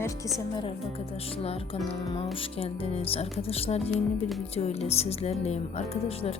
Herkese merhaba arkadaşlar kanalıma hoş geldiniz. Arkadaşlar yeni bir video ile sizlerleyim. Arkadaşlar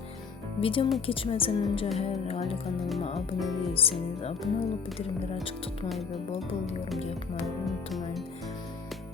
videomu geçmeden önce her hali kanalıma abone değilseniz abone olup bildirimleri açık tutmayı ve bol bol yorum yapmayı unutmayın.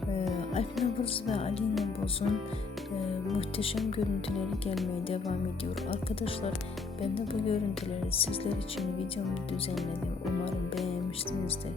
Ee, Alp Nabız ve Alina Boz'un e, muhteşem görüntüleri gelmeye devam ediyor. Arkadaşlar ben de bu görüntüleri sizler için videomu düzenledim. Umarım beğenmişsinizdir.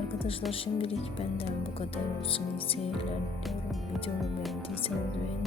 Arkadaşlar şimdilik benden bu kadar olsun. İyi seyirler diliyorum. Videomu beğendiyseniz beğenip